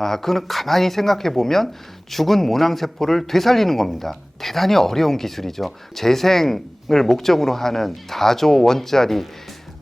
아, 그거는 가만히 생각해 보면 죽은 모낭 세포를 되살리는 겁니다. 대단히 어려운 기술이죠. 재생을 목적으로 하는 4조 원짜리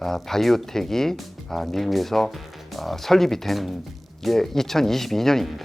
아, 바이오텍이 아, 미국에서 아, 설립이 된 게 2022년입니다.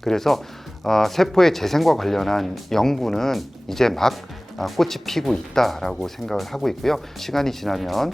그래서 아, 세포의 재생과 관련한 연구는 이제 막 아, 꽃이 피고 있다라고 생각을 하고 있고요. 시간이 지나면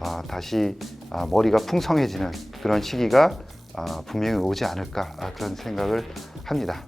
아, 다시 아, 머리가 풍성해지는 그런 시기가 아, 분명히 오지 않을까 아, 그런 생각을 합니다.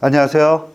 안녕하세요.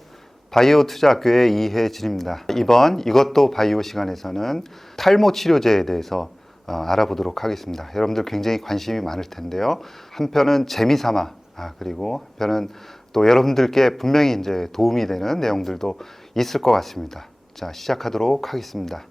바이오 투자학교의 이혜진입니다. 이번 이것도 바이오 시간에서는 탈모 치료제에 대해서 어, 알아보도록 하겠습니다. 여러분들 굉장히 관심이 많을 텐데요. 한편은 재미삼아 아, 그리고 한편은 또 여러분들께 분명히 이제 도움이 되는 내용들도 있을 것 같습니다. 자 시작하도록 하겠습니다.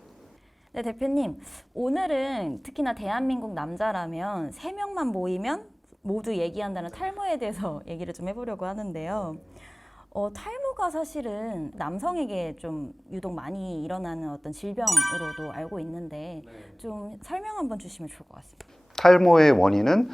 네, 대표님. 오늘은 특히나 대한민국 남자라면 세명만 모이면 모두 얘기한다는 탈모에 대해서 얘기를 좀 해보려고 하는데요. 어, 탈모가 사실은 남성에게 좀 유독 많이 일어나는 어떤 질병으로도 알고 있는데 좀 설명 한번 주시면 좋을 것 같습니다. 탈모의 원인은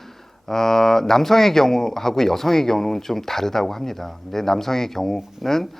어, 남성의 경우하고 여성의 경우는 좀 다르다고 합니다. 근데 남성의 경우는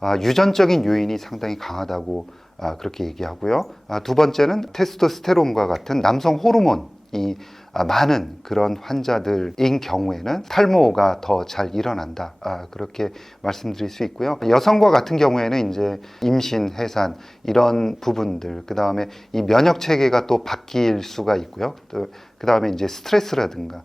아, 유전적인 요인이 상당히 강하다고 아, 그렇게 얘기하고요. 아, 두 번째는 테스토스테론과 같은 남성 호르몬이 아, 많은 그런 환자들인 경우에는 탈모가 더 잘 일어난다. 아, 그렇게 말씀드릴 수 있고요. 여성과 같은 경우에는 이제 임신, 해산 이런 부분들, 그 다음에 이 면역 체계가 또 바뀔 수가 있고요. 또 그 다음에 이제 스트레스라든가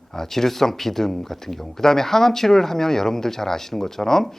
아, 지루성 비듬 같은 경우, 그 다음에 항암 치료를 하면 여러분들 잘 아시는 것처럼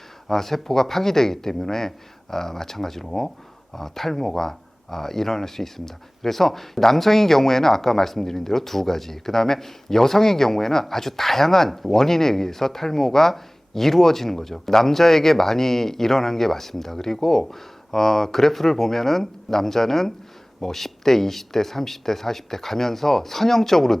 아, 세포가 파기되기 때문에 아, 마찬가지로 어, 탈모가 아, 일어날 수 있습니다. 그래서 남성의 경우에는 아까 말씀드린 대로 두 가지, 그 다음에 여성의 경우에는 아주 다양한 원인에 의해서 탈모가 이루어지는 거죠. 남자에게 많이 일어나는 게 맞습니다. 그리고 어, 그래프를 보면은 남자는 뭐 10대, 20대, 30대, 40대 가면서 선형적으로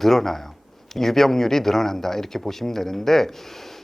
늘어나요. 유병률이 늘어난다 이렇게 보시면 되는데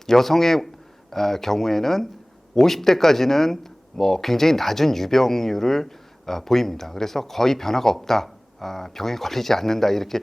여성의 어, 경우에는 50대까지는 뭐 굉장히 낮은 유병률을 어, 보입니다. 그래서 거의 변화가 없다. 아, 병에 걸리지 않는다. 이렇게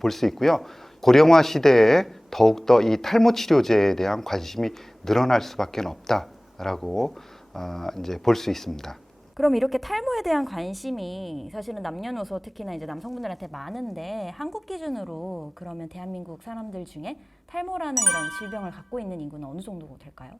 볼 수 있고요. 고령화 시대에 더욱더 이 탈모 치료제에 대한 관심이 늘어날 수밖에 없다라고 어, 이제 볼 수 있습니다. 그럼 이렇게 탈모에 대한 관심이 사실은 남녀노소 특히나 이제 남성분들한테 많은데 한국 기준으로 그러면 대한민국 사람들 중에 탈모라는 이런 질병을 갖고 있는 인구는 어느 정도 될까요?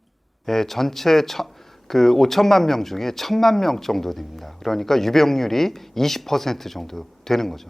예, 전체 천, 그 5천만 명 중에 1천만 명 정도 됩니다. 그러니까 유병률이 20% 정도 되는 거죠.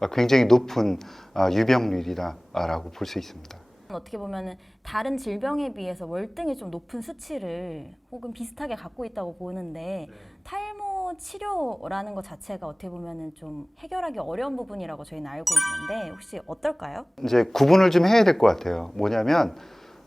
아, 굉장히 높은 아, 유병률이다라고 볼 수 있습니다. 어떻게 보면은 다른 질병에 비해서 월등히 좀 높은 수치를 혹은 비슷하게 갖고 있다고 보는데 탈모 치료라는 것 자체가 어떻게 보면은 좀 해결하기 어려운 부분이라고 저희는 알고 있는데 혹시 어떨까요? 이제 구분을 좀 해야 될 것 같아요. 뭐냐면 아,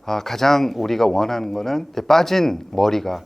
가장 우리가 원하는 거는 빠진 머리가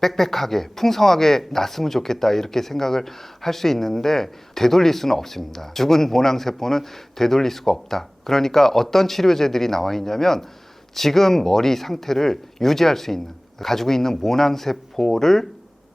빽빽하게 풍성하게 났으면 좋겠다 이렇게 생각을 할 수 있는데 되돌릴 수는 없습니다. 죽은 모낭세포는 되돌릴 수가 없다. 그러니까 어떤 치료제들이 나와 있냐면 지금 머리 상태를 유지할 수 있는 가지고 있는 모낭세포를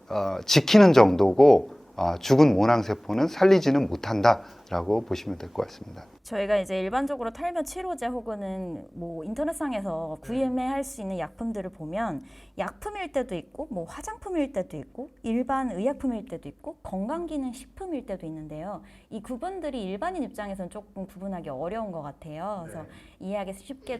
어, 지키는 정도고 어, 죽은 모낭세포는 살리지는 못한다 라고 보시면 될 것 같습니다. 저희가 이제 일반적으로 탈모 치료제 혹은 뭐 인터넷상에서 구매할 수 있는 약품들을 보면 약품일 때도 있고 뭐 화장품일 때도 있고 일반 의약품일 때도 있고 건강기능 식품일 때도 있는데요. 이 구분들이 일반인 입장에서는 조금 구분하기 어려운 것 같아요. 그래서 이해하기 쉽게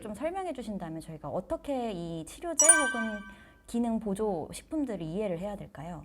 좀 설명해 주신다면 저희가 어떻게 이 치료제 혹은 기능 보조 식품들을 이해를 해야 될까요?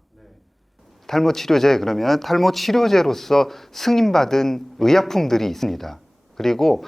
탈모 치료제 그러면 탈모 치료제로서 승인받은 의약품들이 있습니다. 그리고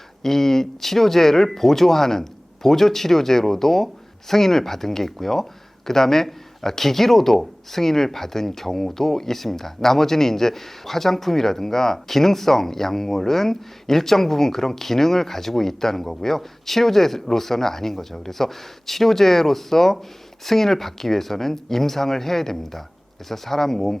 이 치료제를 보조하는 보조 치료제로도 승인을 받은 게 있고요. 그 다음에 기기로도 승인을 받은 경우도 있습니다. 나머지는 이제 화장품이라든가 기능성 약물은 일정 부분 그런 기능을 가지고 있다는 거고요. 치료제로서는 아닌 거죠. 그래서 치료제로서 승인을 받기 위해서는 임상을 해야 됩니다. 그래서 사람 몸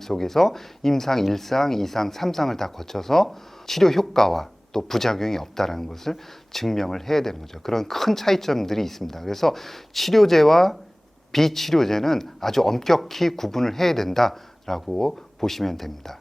속에서 임상 1상, 2상, 3상을 다 거쳐서 치료 효과와 또 부작용이 없다라는 것을 증명을 해야 되는 거죠. 그런 큰 차이점들이 있습니다. 그래서 치료제와 비치료제는 아주 엄격히 구분을 해야 된다라고 보시면 됩니다.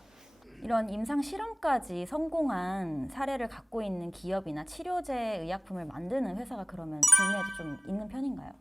이런 임상 실험까지 성공한 사례를 갖고 있는 기업이나 치료제 의약품을 만드는 회사가 그러면 국내에도 좀 있는 편인가요?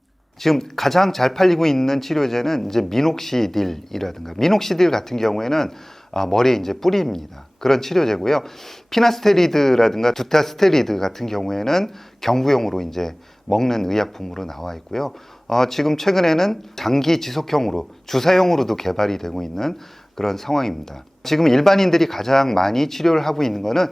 지금 가장 잘 팔리고 있는 치료제는 이제 미녹시딜이라든가 미녹시딜 같은 경우에는 아, 머리에 이제 뿌립니다. 그런 치료제고요. 피나스테리드라든가 두타스테리드 같은 경우에는 경구용으로 이제 먹는 의약품으로 나와 있고요. 어, 지금 최근에는 장기 지속형으로 주사용으로도 개발이 되고 있는 그런 상황입니다. 지금 일반인들이 가장 많이 치료를 하고 있는 거는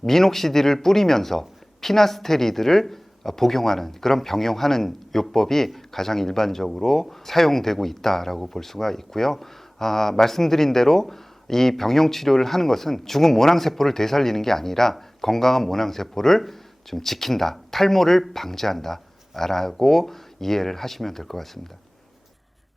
미녹시딜을 뿌리면서 피나스테리드를 어, 복용하는 그런 병용하는 요법이 가장 일반적으로 사용되고 있다라고 볼 수가 있고요. 아, 말씀드린 대로 이 병용 치료를 하는 것은 죽은 모낭 세포를 되살리는 게 아니라 건강한 모낭 세포를 좀 지킨다, 탈모를 방지한다라고 이해를 하시면 될 것 같습니다.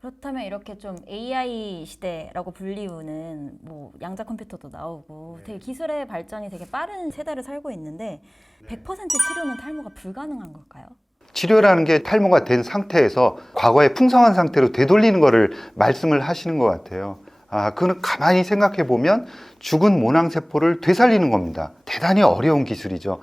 그렇다면 이렇게 좀 AI 시대라고 불리우는 뭐 양자 컴퓨터도 나오고 되게 기술의 발전이 되게 빠른 세대를 살고 있는데 100% 치료는 탈모가 불가능한 걸까요? 치료라는 게 탈모가 된 상태에서 과거의 풍성한 상태로 되돌리는 것을 말씀을 하시는 것 같아요. 아, 그거는 가만히 생각해 보면 죽은 모낭 세포를 되살리는 겁니다. 대단히 어려운 기술이죠.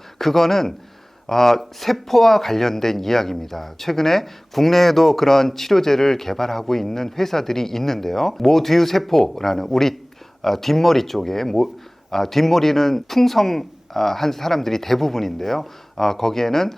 그거는 아, 세포와 관련된 이야기입니다. 최근에 국내에도 그런 치료제를 개발하고 있는 회사들이 있는데요. 모두유 세포라는 우리 아, 뒷머리 쪽에 모, 아, 뒷머리는 풍성한 사람들이 대부분인데요. 아, 거기에는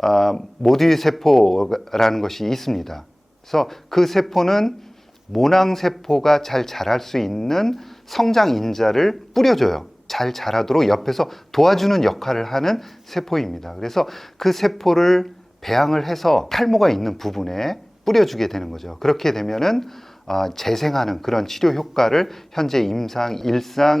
아, 모두유 세포라는 것이 있습니다. 그래서 그 세포는 모낭 세포가 잘 자랄 수 있는 성장 인자를 뿌려줘요. 잘 자라도록 옆에서 도와주는 역할을 하는 세포입니다. 그래서 그 세포를 배양을 해서 탈모가 있는 부분에 뿌려주게 되는 거죠. 그렇게 되면은 아, 재생하는 그런 치료 효과를 현재 임상, 일상,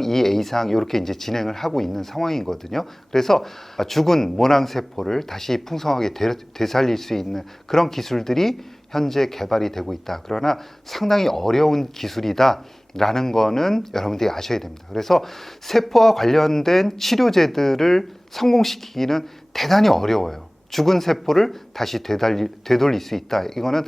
2A상 이렇게 이제 진행을 하고 있는 상황이거든요. 그래서 아, 죽은 모낭 세포를 다시 풍성하게 되, 되살릴 수 있는 그런 기술들이 현재 개발이 되고 있다. 그러나 상당히 어려운 기술이다. 라는 거는 여러분들이 아셔야 됩니다. 그래서 세포와 관련된 치료제들을 성공시키기는 대단히 어려워요. 죽은 세포를 다시 되달리, 되돌릴 수 있다. 이거는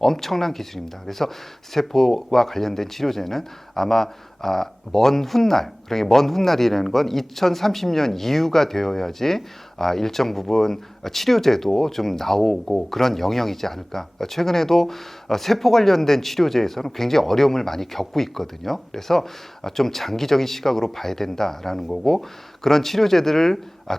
엄청난 기술입니다. 그래서 세포와 관련된 치료제는 아마 아, 먼 훗날, 그러니까 먼 훗날이라는 건 2030년 이후가 되어야지 아, 일정 부분 치료제도 좀 나오고 그런 영역이지 않을까. 최근에도 어, 세포 관련된 치료제에서는 굉장히 어려움을 많이 겪고 있거든요. 그래서 아, 좀 장기적인 시각으로 봐야 된다라는 거고 그런 치료제들을 아,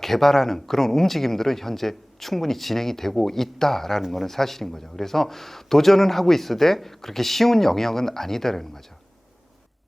개발하는 그런 움직임들은 현재 충분히 진행이 되고 있다라는 것은 사실인 거죠. 그래서 도전은 하고 있으되 그렇게 쉬운 영역은 아니다라는 거죠.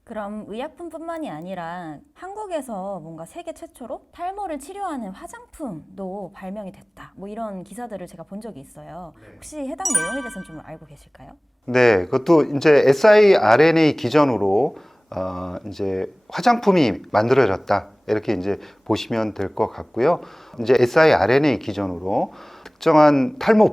그럼 의약품뿐만이 아니라 한국에서 뭔가 세계 최초로 탈모를 치료하는 화장품도 발명이 됐다. 뭐 이런 기사들을 제가 본 적이 있어요. 혹시 해당 내용에 대해서는 좀 알고 계실까요? 네, 그것도 이제 siRNA 기전으로 어, 이제 화장품이 만들어졌다 이렇게 이제 보시면 될 것 같고요. 이제 siRNA 기전으로 특정한 탈모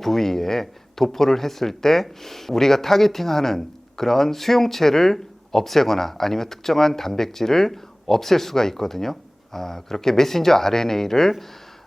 부위에 도포를 했을 때 우리가 타겟팅하는 그런 수용체를 없애거나 아니면 특정한 단백질을 없앨 수가 있거든요. 아, 그렇게 메신저 RNA를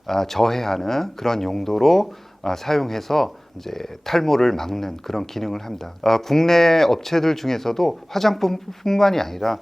아, 저해하는 그런 용도로 아, 사용해서 이제 탈모를 막는 그런 기능을 합니다. 아, 국내 업체들 중에서도 화장품뿐만이 아니라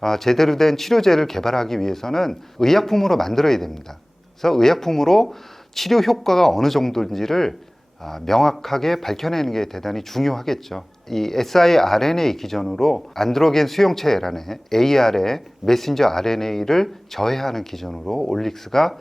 아, 제대로 된 치료제를 개발하기 위해서는 의약품으로 만들어야 됩니다. 그래서 의약품으로 치료 효과가 어느 정도인지를 아, 명확하게 밝혀내는 게 대단히 중요하겠죠. 이 siRNA 기전으로 안드로겐 수용체라는 AR의 메신저 RNA를 저해하는 기전으로 올릭스가 아,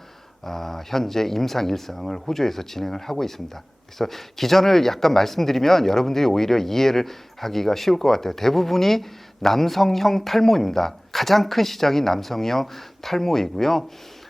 현재 임상 일상을 호주에서 진행을 하고 있습니다. 그래서 기전을 약간 말씀드리면 여러분들이 오히려 이해를 하기가 쉬울 것 같아요. 대부분이 남성형 탈모입니다. 가장 큰 시장이 남성형 탈모이고요.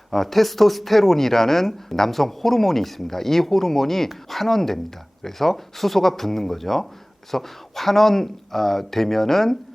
어, 테스토스테론이라는 남성 호르몬이 있습니다. 이 호르몬이 환원됩니다. 그래서 수소가 붙는 거죠. 그래서 환원 아, 되면은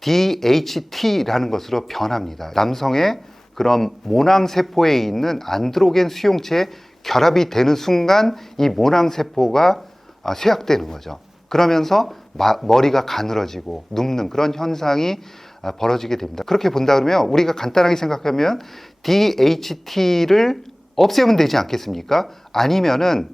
DHT라는 것으로 변합니다. 남성의 그런 모낭 세포에 있는 안드로겐 수용체에 결합이 되는 순간 이 모낭 세포가 아, 쇠약되는 거죠. 그러면서 마- 머리가 가늘어지고 눕는 그런 현상이 아, 벌어지게 됩니다. 그렇게 본다 그러면 우리가 간단하게 생각하면 DHT를 없애면 되지 않겠습니까? 아니면은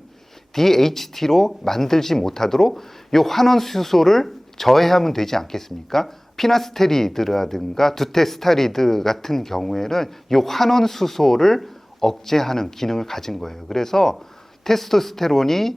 DHT로 만들지 못하도록 요 환원 수소를 저해하면 되지 않겠습니까? 피나스테리드라든가 두테스타리드 같은 경우에는 요 환원 수소를 억제하는 기능을 가진 거예요. 그래서 테스토스테론이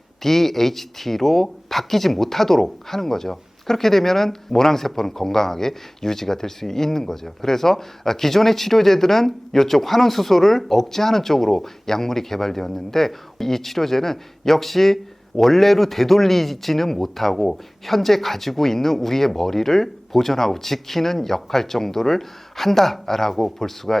DHT로 바뀌지 못하도록 하는 거죠. 그렇게 되면은 모낭세포는 건강하게 유지가 될 수 있는 거죠. 그래서 아, 기존의 치료제들은 이쪽 환원수소를 억제하는 쪽으로 약물이 개발되었는데 이 치료제는 역시 원래로 되돌리지는 못하고 현재 가지고 있는 우리의 머리를 보존하고 지키는 역할 정도를 한다라고 볼 수가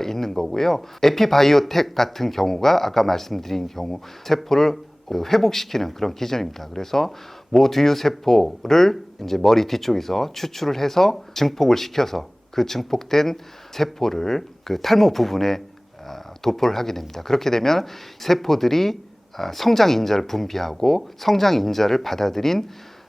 있는 거고요. 에피바이오텍 같은 경우가 아까 말씀드린 경우 세포를 그 회복시키는 그런 기전입니다. 그래서 모두유 세포를 이제 머리 뒤쪽에서 추출을 해서 증폭을 시켜서 그 증폭된 세포를 그 탈모 부분에 아, 도포를 하게 됩니다. 그렇게 되면 세포들이 아, 성장 인자를 분비하고 성장 인자를 받아들인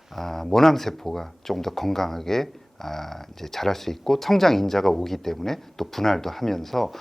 아, 모낭 세포가 조금 더 건강하게 아, 이제 자랄 수 있고 성장 인자가 오기 때문에 또 분할도 하면서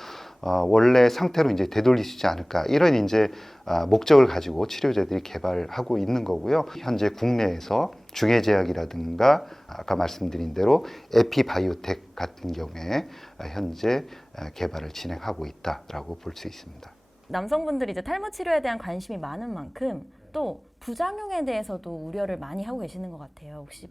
어, 원래 상태로 이제 되돌리시지 않을까 이런 이제 아, 목적을 가지고 치료제들이 개발하고 있는 거고요. 현재 국내에서 중해제약이라든가 아까 말씀드린 대로 에피바이오텍 같은 경우에 아, 현재 아, 개발을 진행하고 있다라고 볼 수 있습니다. 남성분들이 이제 탈모 치료에 대한 관심이 많은 만큼 또 부작용에 대해서도 우려를 많이 하고 계시는 것 같아요. 혹시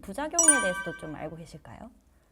부작용에 대해서도 좀 알고 계실까요?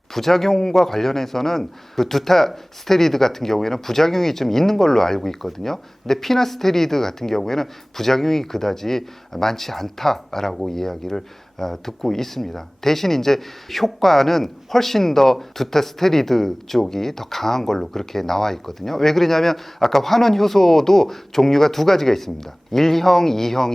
부작용과 관련해서는 그 두타 스테리드 같은 경우에는 부작용이 좀 있는 걸로 알고 있거든요. 근데 피나 스테리드 같은 경우에는 부작용이 그다지 많지 않다라고 이야기를 어, 듣고 있습니다. 대신 이제 효과는 훨씬 더 두타 스테리드 쪽이 더 강한 걸로 그렇게 나와 있거든요. 왜 그러냐면 아까 환원 효소도 종류가 두 가지가 있습니다. 1형, 2형이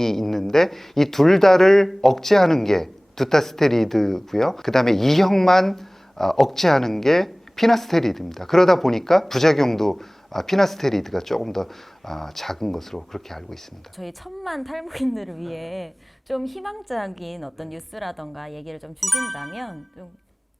있는데 이 둘 다를 억제하는 게 두타 스테리드고요. 그다음에 2형만 아, 억제하는 게 피나스테리드입니다. 그러다 보니까 부작용도 아, 피나스테리드가 조금 더 아, 작은 것으로 그렇게 알고 있습니다. 저희 천만 탈모인들을 위해 좀 희망적인 어떤 뉴스라던가 얘기를 좀 주신다면 좀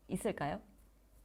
있을까요?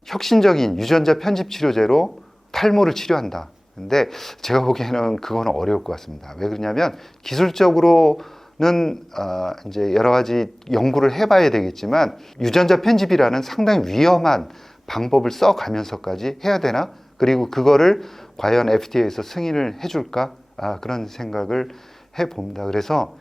혁신적인 유전자 편집 치료제로 탈모를 치료한다. 근데 제가 보기에는 그거는 어려울 것 같습니다. 왜 그러냐면 기술적으로 는 어, 이제 여러 가지 연구를 해봐야 되겠지만 유전자 편집이라는 상당히 위험한 방법을 써가면서까지 해야 되나? 그리고 그거를 과연 FDA에서 승인을 해줄까? 아, 그런 생각을 해봅니다. 그래서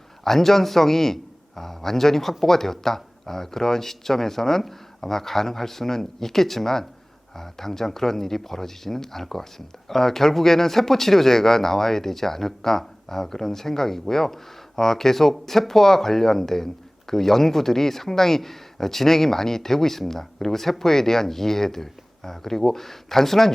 안전성이 아, 완전히 확보가 되었다. 아, 그런 시점에서는 아마 가능할 수는 있겠지만 아, 당장 그런 일이 벌어지지는 않을 것 같습니다. 아, 결국에는 세포 치료제가 나와야 되지 않을까 아, 그런 생각이고요. 아, 계속 세포와 관련된 그 연구들이 상당히 진행이 많이 되고 있습니다. 그리고 세포에 대한 이해들 아, 그리고 단순한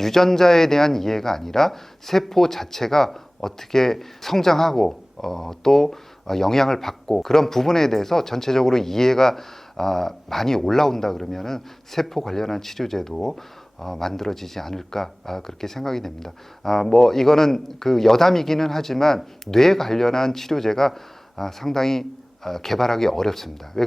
유전자에 대한 이해가 아니라 세포 자체가 어떻게 성장하고 어, 또 어, 영향을 받고 그런 부분에 대해서 전체적으로 이해가 아, 많이 올라온다 그러면은 세포 관련한 치료제도 어, 만들어지지 않을까 아, 그렇게 생각이 됩니다. 아, 뭐 이거는 그 여담이기는 하지만 뇌 관련한 치료제가 아, 상당히 아, 개발하기 어렵습니다. 왜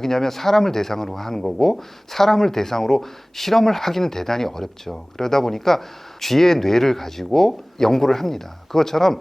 그러냐면 사람을 대상으로 하는 거고 사람을 대상으로 실험을 하기는 대단히 어렵죠. 그러다 보니까 쥐의 뇌를 가지고 연구를 합니다. 그것처럼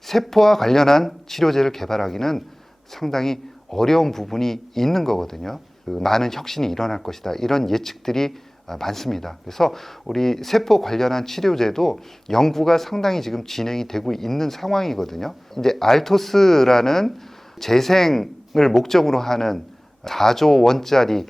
세포와 관련한 치료제를 개발하기는 상당히 어려운 부분이 있는 거거든요. 그 많은 혁신이 일어날 것이다. 이런 예측들이 아, 많습니다. 그래서 우리 세포 관련한 치료제도 연구가 상당히 지금 진행이 되고 있는 상황이거든요. 이제 알토스라는 재생을 목적으로 하는 4조 원짜리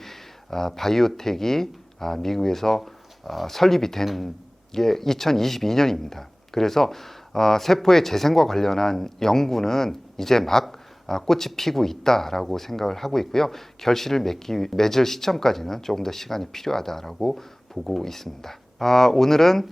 아, 바이오텍이 아, 미국에서 아, 설립이 된 게 2022년입니다. 그래서 어, 세포의 재생과 관련한 연구는 이제 막 아, 꽃이 피고 있다라고 생각을 하고 있고요. 결실을 맺기, 맺을 시점까지는 조금 더 시간이 필요하다라고 보고 있습니다. 아, 오늘은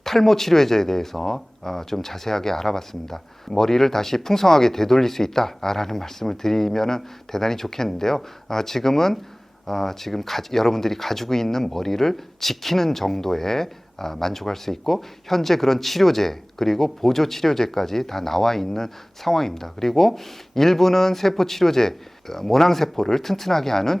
탈모 치료제에 대해서 어, 좀 자세하게 알아봤습니다. 머리를 다시 풍성하게 되돌릴 수 있다라는 말씀을 드리면 대단히 좋겠는데요. 아, 지금은 어, 지금 가, 여러분들이 가지고 있는 머리를 지키는 정도의 아, 만족할 수 있고 현재 그런 치료제 그리고 보조 치료제까지 다 나와 있는 상황입니다. 그리고 일부는 세포 치료제 어, 모낭 세포를 튼튼하게 하는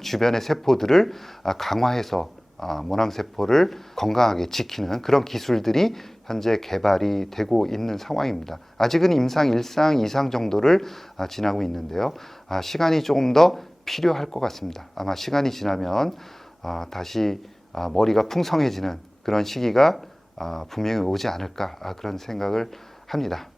주변의 세포들을 아, 강화해서 아, 모낭 세포를 건강하게 지키는 그런 기술들이 현재 개발이 되고 있는 상황입니다. 아직은 임상 1상 2상 정도를 아, 지나고 있는데요. 아, 시간이 조금 더 필요할 것 같습니다. 아마 시간이 지나면 아, 다시 아, 머리가 풍성해지는 그런 시기가 아, 분명히 오지 않을까 아, 그런 생각을 합니다.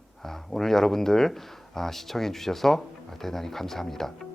아, 오늘 여러분들 아, 시청해 주셔서 대단히 감사합니다.